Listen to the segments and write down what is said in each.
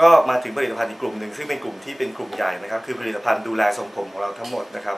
ก็มาถึงผลิตภัณฑ์อีกกลุ่มหนึ่งซึ่งเป็นกลุ่มที่เป็นกลุ่มใหญ่นะครับคือผลิตภัณฑ์ดูแลทรงผมของเราทั้งหมดนะครับ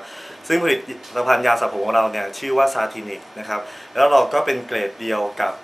ซึ่งผลิตภัณฑ์ยาสระผมของเราเนี่ยชื่อว่าซาทินิกนะครับแล้วเราก็เป็นเกรดเดียวกับ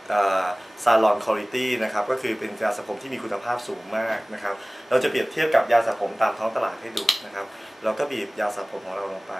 ซาลอนคุณ i t y นะครับก็คือเป็นยาสระผมที่มีคุณภาพสูงมากนะครับเราจะเปรียบเทียบกับยาสระผมตามท้องตลาดให้ดูนะครับเราก็บีบยาสระผมของเราลงไป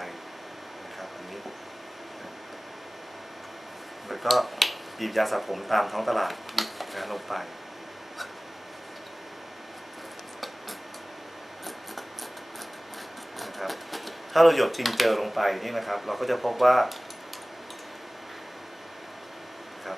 นะครับอันนี้แล้วก็บีบยาสระผมตามท้องตลาดนะลงไป นะครับ ถ้าเราหยดทิงเจอลงไปนี่นะครับ เราก็จะพบว่าครับ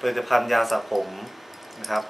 ผลิตภัณฑ์ยาสระผมนะครับ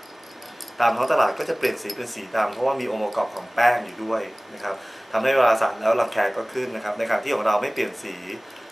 ตามท้องตลาดก็จะเปลี่ยนสีเป็นสีดำเพราะว่ามีองค์ประกอบของแป้งอยู่ด้วยนะครับทำให้เวลาสระแล้วรังแคก็ขึ้นนะครับ ในขณะที่ของเราไม่เปลี่ยนสี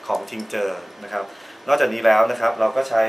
ของทิงเจอร์นะครับ นอกจากนี้แล้วนะครับ เราก็ใช้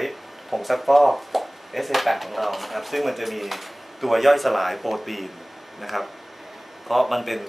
ผงซักฟอก SA8 ของเรานะครับ ซึ่งมันจะมี ตัวย่อยสลายโปรตีนนะครับ เพราะมันเป็น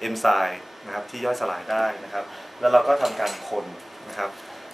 เอนไซม์นะครับที่ย่อยสลายได้นะครับ แล้วเราก็ทำการคนนะครับ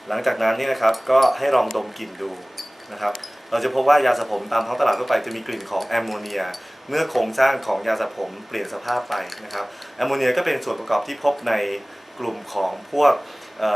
หลังจากนั้นนี่นะครับก็ให้ลองดมกลิ่นดูนะครับ เราจะพบว่ายาสระผมตามท้องตลาดทั่วไปจะมีกลิ่นของแอมโมเนีย เมื่อโครงสร้างของยาสระผมเปลี่ยนสภาพไปนะครับ แอมโมเนียก็เป็นส่วนประกอบที่พบในกลุ่มของพวก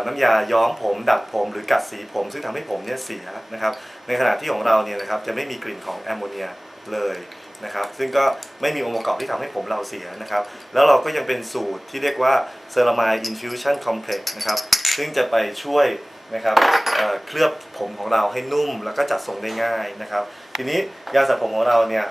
น้ำยาย้อมผมดัดผมหรือกัดสีผม ซึ่งทำให้ผมเนี่ยเสียนะครับ ในขณะที่ของเราเนี่ยนะครับจะไม่มีกลิ่นของแอมโมเนียเลย นะครับ ซึ่งก็ไม่มีองค์ประกอบที่ทำให้ผมเราเสียนะครับ แล้วเราก็ยังเป็นสูตรที่เรียกว่าเซรามายอินฟิวชั่นคอมเพล็กซ์นะครับ ซึ่งจะไปช่วยนะครับเเคลือบผมของเราให้นุ่มแล้วก็จัดทรงได้ง่ายนะครับ ทีนี้ยาสระผมของเราเนี่ย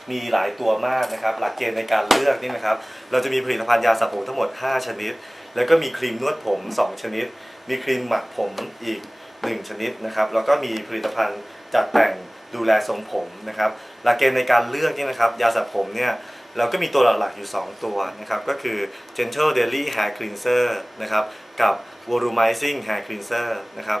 มีหลายตัวมากนะครับ หลักเกณฑ์ในการเลือกนี่นะครับ เราจะมีผลิตภัณฑ์ยาสระผมทั้งหมด 5 ชนิด แล้วก็มีครีมนวดผม 2 ชนิด มีครีมหมักผมอีก 1 ชนิดนะครับแล้วก็มีผลิตภัณฑ์จัดแต่งดูแลทรงผมนะครับหลักเกณฑ์ในการเลือกนี่นะครับยาสระผมเนี่ยเราก็มีตัวหลักๆอยู่ 2 ตัวนะครับก็คือ Gentle Daily Hair Cleanser นะครับกับ Volumizing Hair Cleanser นะครับ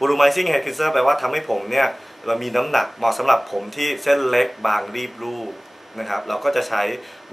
Volumizing Hair Cleanser แปลว่าทำให้ผมเนี่ยเรามีน้ำหนักเหมาะสำหรับผมที่เส้นเล็กบางรีบรูปนะครับเราก็จะใช้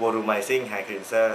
Volumizing Hair Cleanser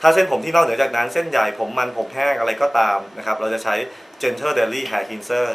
ถ้าเส้นผมที่นอกเหนือจากนั้นเส้นใหญ่ผมมันผมแห้งอะไรก็ตามนะครับเราจะใช้ Gentle Daily Hair Cleanser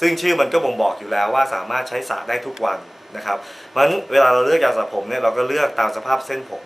ซึ่งชื่อมันก็บ่งบอกอยู่แล้วว่าสามารถใช้สระได้ทุกวันนะครับมันเวลาเราเลือกยาสระผมเนี่ยเราก็เลือกตามสภาพเส้นผม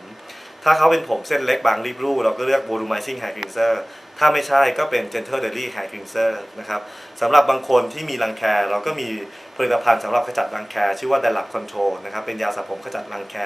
ถ้าเขาเป็นผมเส้นเล็กบางรีบรูเราก็เลือก volumizing hair cleanser ถ้าไม่ใช่ก็เป็น gentle daily hair cleanser นะครับสำหรับบางคนที่มีรังแค เราก็มีผลิตภัณฑ์สำหรับขจัดรังแค ชื่อว่า d a l a p control นะครับเป็นยาสระผมขจัดรังแค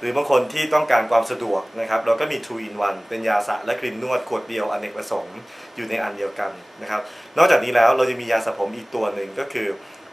หรือบางคนที่ต้องการความสะดวกนะครับเราก็มี2 in 1เป็นยาสระและครีมนวดขวดเดียวอเนกประสงค์อยู่ในอันเดียวกันนะครับนอกจากนี้แล้วเราจะมียาสระผมอีกตัวหนึ่งก็คือ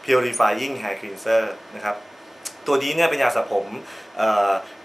purifying hair cleanser นะครับตัวนี้เนี่ยเป็นยาสระผม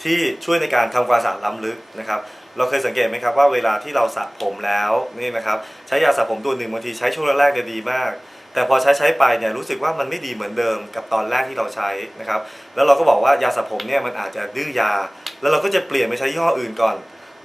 ที่ช่วยในการทำความสะอาดล้ำลึกนะครับ เราเคยสังเกตไหมครับว่าเวลาที่เราสระผมแล้วนี่นะครับใช้ยาสระผมตัวหนึ่งบางทีใช้ช่วงแรกๆเนี่ยดีมาก แต่พอใช้ใช้ไปเนี่ยรู้สึกว่ามันไม่ดีเหมือนเดิมกับตอนแรกที่เราใช้นะครับแล้วเราก็บอกว่ายาสระผมเนี่ยมันอาจจะดื้อยา แล้วเราก็จะเปลี่ยนไปใช้ยี่ห้ออื่นก่อน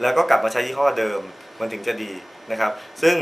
แล้วก็กลับมาใช้ยี่ห้อเดิมมันถึงจะดีนะครับซึ่ง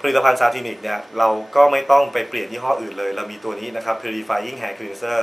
ผลิตภัณฑ์ซาตินิกเนี่ยเราก็ไม่ต้องไปเปลี่ยนยี่ห้ออื่นเลย เรามีตัวนี้นะครับ Purifying Hair Cleanser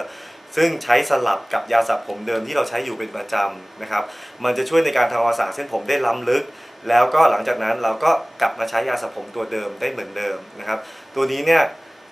ซึ่งใช้สลับกับยาสระผมเดิมที่เราใช้อยู่เป็นประจำนะครับ มันจะช่วยในการทำความสะอาดเส้นผมได้ล้ำลึก แล้วก็หลังจากนั้นเราก็กลับมาใช้ยาสระผมตัวเดิมได้เหมือนเดิมนะครับ ตัวนี้เนี่ย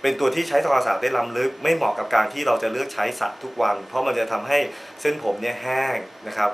เป็นตัวที่ใช้ทำความสะอาดได้ล้ำลึก ไม่เหมาะกับการที่เราจะเลือกใช้สระทุกวัน เพราะมันจะทำให้เส้นผมเนี่ยแห้งนะครับ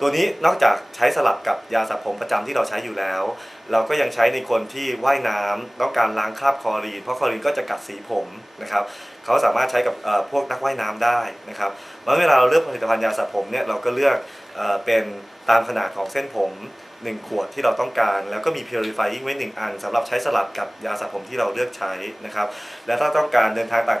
ตัวนี้นอกจากใช้สลับกับยาสระผมประจำที่เราใช้อยู่แล้ว เราก็ยังใช้ในคนที่ว่ายน้ำต้องการล้างคราบคลอรีน เพราะคลอรีนก็จะกัดสีผมนะครับเขาสามารถใช้กับพวกนักว่ายน้ำได้นะครับเมื่อเวลาเราเลือกผลิตภัณฑ์ยาสระผมเนี่ยเราก็เลือกเอเป็นตามขนาดของเส้นผม 1 ขวดที่เราต้องการ แล้วก็มี purifying ไว้ 1 อันสำหรับใช้สลับกับยาสระผมที่เราเลือกใช้นะครับและถ้าต้องการเดินทางต่าง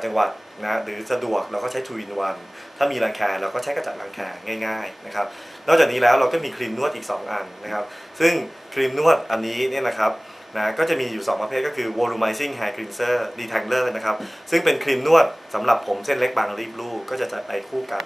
จังหวัดนะหรือสะดวกเราก็ใช้2 in 1ถ้ามีรังแคเราก็ใช้กระจัดรังแคง่ายๆนะครับ นอกจากนี้แล้วเราก็มีครีมนวดอีก 2 อันนะครับ ซึ่งครีมนวดอันนี้เนี่ยนะครับนะก็จะมีอยู่ 2 ประเภทก็คือ volumizing hair cleanser detangler นะครับ ซึ่งเป็นครีมนวดสำหรับผมเส้นเล็กบางรีบรูปก็จะจัดไปคู่กัน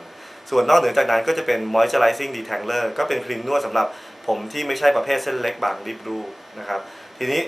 ส่วนนอกเหนือจากนั้นก็จะเป็น moisturizing detangler ก็เป็นครีมนวดสำหรับผมที่ไม่ใช่ประเภทเส้นเล็กบางรีบรูปนะครับ ทีนี้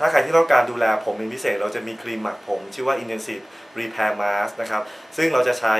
ถ้าใครที่ต้องการดูแลผมเป็นพิเศษ เราจะมีครีมหมักผม ชื่อว่า intensive repair mask นะครับ ซึ่งเราจะใช้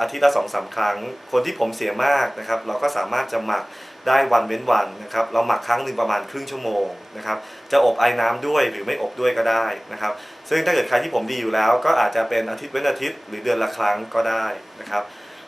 อาทิตย์ละสองสามครั้ง คนที่ผมเสียมากนะครับ เราก็สามารถจะหมักได้วันเว้นวันนะครับ เราหมักครั้งหนึ่งประมาณครึ่งชั่วโมงนะครับ จะอบไอ้น้ำด้วยหรือไม่อบด้วยก็ได้นะครับ ซึ่งถ้าเกิดใครที่ผมดีอยู่แล้ว ก็อาจจะเป็นอาทิตย์เว้นอาทิตย์หรือเดือนละครั้งก็ได้นะครับ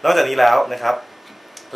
นอกจากนี้แล้วนะครับ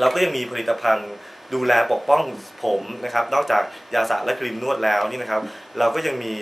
เราก็ยังมีผลิตภัณฑ์ ดูแลปกป้องผมนะครับ นอกจากยาสระและครีมนวดแล้วนี่นะครับ เราก็ยังมี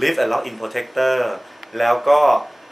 Lift and Lock In Protector แล้วก็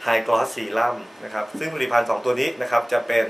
High Gloss Serum นะครับ ซึ่งผลิตภัณฑ์ 2 ตัวนี้นะครับ จะเป็น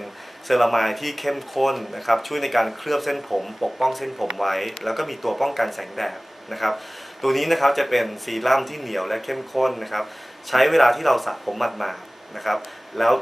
เซรามายที่เข้มข้นนะครับ ช่วยในการเคลือบเส้นผม ปกป้องเส้นผมไว้ แล้วก็มีตัวป้องกันแสงแดดนะครับ ตัวนี้นะครับจะเป็นซีรั่มที่เหนียวและเข้มข้นนะครับ ใช้เวลาที่เราสระผมหมาดๆนะครับ แล้ว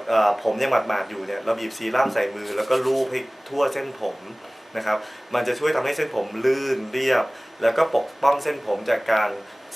ผมยังหมาดๆอยู่เนี่ย เราบีบซีรั่มใส่มือ แล้วก็ลูบให้ทั่วเส้นผม นะครับ มันจะช่วยทำให้เส้นผมลื่นเรียบ แล้วก็ปกป้องเส้นผมจากการ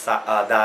สะเอ่อใด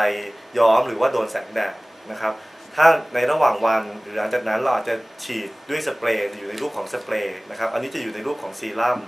ย้อมหรือว่าโดนแสงแดดนะครับ ถ้าในระหว่างวันหรือหลังจากนั้นเราอาจจะฉีดด้วยสเปรย์อยู่ในรูปของสเปรย์นะครับ อันนี้จะอยู่ในรูปของซีรั่ม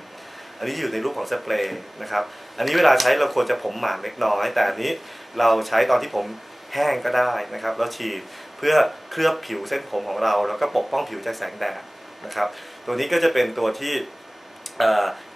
อันนี้อยู่ในรูปของสเปรย์นะครับ อันนี้เวลาใช้เราควรจะผมหมาดเล็กน้อย แต่อันนี้เราใช้ตอนที่ผมแห้งก็ได้นะครับ เราฉีดเพื่อเคลือบผิวเส้นผมของเรา แล้วก็ปกป้องผิวจากแสงแดดนะครับ ตัวนี้ก็จะเป็นตัวที่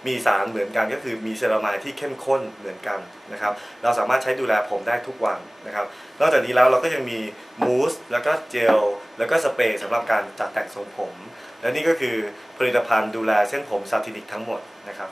มีสารเหมือนกันก็คือมีเซรามายที่เข้มข้นเหมือนกันนะครับ เราสามารถใช้ดูแลผมได้ทุกวันนะครับ นอกจากนี้แล้วเราก็ยังมีมูสแล้วก็เจล แล้วก็สเปรย์สำหรับการจัดแต่งทรงผม และนี่ก็คือผลิตภัณฑ์ดูแลเส้นผมซาตินิกทั้งหมดนะครับ